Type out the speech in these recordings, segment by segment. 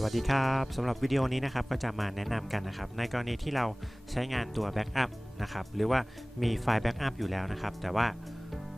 สวัสดีครับสำหรับวิดีโอนี้นะครับก็จะมาแนะนำกันนะครับในกรณีที่เราใช้งานตัวแบ็กอัพนะครับหรือว่ามีไฟล์แบ็กอัพอยู่แล้วนะครับ แต่ว่า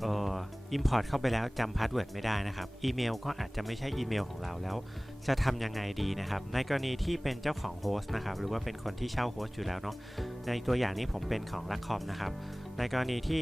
เอ่อ import เข้าไปแล้วจำพาสเวิร์ดไม่ได้นะครับอีเมลก็อาจจะไม่ใช่อีเมลของเราแล้ว จะทำยังไงดีนะครับในกรณีที่เป็นเจ้าของโฮสต์นะครับหรือว่าเป็นคนที่เช่าโฮสต์อยู่แล้วเนาะในตัวอย่างนี้ผมเป็นของลักคอมนะครับในกรณีที่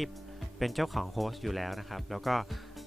เป็นเจ้าของโฮสต์อยู่แล้วนะครับแล้วก็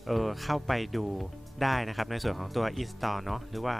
เออเข้าไปดูได้นะครับในส่วนของตัว install เนาะหรือว่า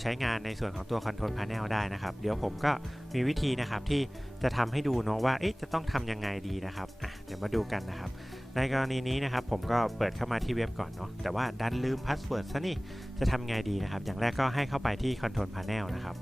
ใช้งานในส่วนของตัว Control Panel ได้นะครับ เดี๋ยวผมก็มีวิธีนะครับที่จะทำให้ดูเนาะว่าจะต้องทำยังไงดีนะครับเดี๋ยวมาดูกันนะครับ ในกรณีนี้นะครับผมก็เปิดเข้ามาที่เว็บก่อนเนาะแต่ว่าดันลืมพาสเวิร์ดซะนี่จะทำไงดีนะครับ อย่างแรกก็ให้เข้าไปที่ Control Panel นะครับ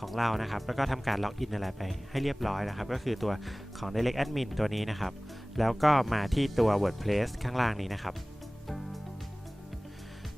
ของเรานะครับ แล้วก็ทำการล็อกอินอะไรไปให้เรียบร้อยนะครับ ก็คือตัวของ Direct Admin ตัวนี้นะครับ แล้วก็มาที่ตัว WordPress ข้างล่างนี้นะครับ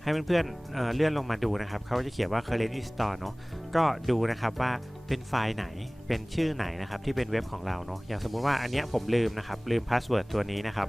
ให้เพื่อนๆเเลื่อนลงมาดูนะครับเขาจะเขียนว่า current install เนาะก็ดูนะครับว่าเป็นไฟล์ไหนเป็นชื่อไหนนะครับที่เป็นเว็บของเราเนาะอย่างสมมุติว่าอันเนี้ยผมลืมนะครับลืมพาสเวิร์ดตัวนี้นะครับ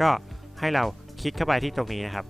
ก็ให้เราคลิกเข้าไปที่ตรงนี้นะครับ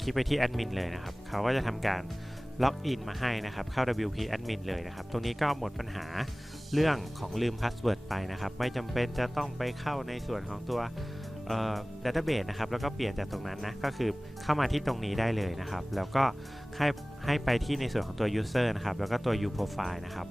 คลิกไปที่แอดมินเลยนะครับเขาก็จะทำการล็อกอินมาให้นะครับเข้า WP admin เลยนะครับ ตรงนี้ก็หมดปัญหาเรื่องของลืมพาสเวิร์ดไปนะครับ ไม่จำเป็นจะต้องไปเข้าในส่วนของตัว เอ่อ database นะครับแล้วก็เปลี่ยนจากตรงนั้นนะก็คือเข้ามาที่ตรงนี้ได้เลยนะครับ แล้วก็ให้ให้ไปที่ในส่วนของตัว user นะครับแล้วก็ตัว u profile นะครับ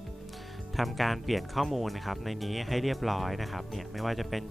ทำการเปลี่ยนข้อมูลนะครับในนี้ให้เรียบร้อยนะครับเนี่ยไม่ว่าจะเป็น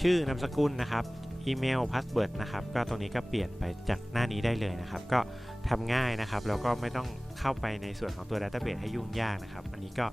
ชื่อนามสกุลนะครับอีเมลพาสเวิร์ดนะครับก็ตรงนี้ก็เปลี่ยนไปจากหน้านี้ได้เลยนะครับ ก็ทำง่ายนะครับแล้วก็ไม่ต้องเข้าไปในส่วนของตัว Database ให้ยุ่งยากนะครับ อันนี้ก็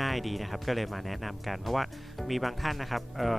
ง่ายดีนะครับก็เลยมาแนะนำกัน เพราะว่ามีบางท่านนะครับเออ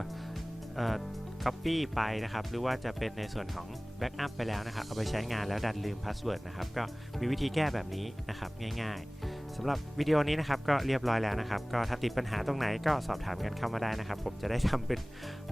เออ copy ไปนะครับ หรือว่าจะเป็นในส่วนของ backup ไปแล้วนะครับ เอาไปใช้งานแล้วดันลืมพาสเวิร์ดนะครับ ก็มีวิธีแก้แบบนี้นะครับ ง่ายๆสำหรับวิดีโอนี้นะครับก็เรียบร้อยแล้วนะครับ ก็ถ้าติดปัญหาตรงไหนก็สอบถามกันเข้ามาได้นะครับ ผมจะได้ทำเป็น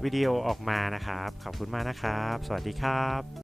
วิดีโอออกมานะครับ ขอบคุณมากนะครับ สวัสดีครับ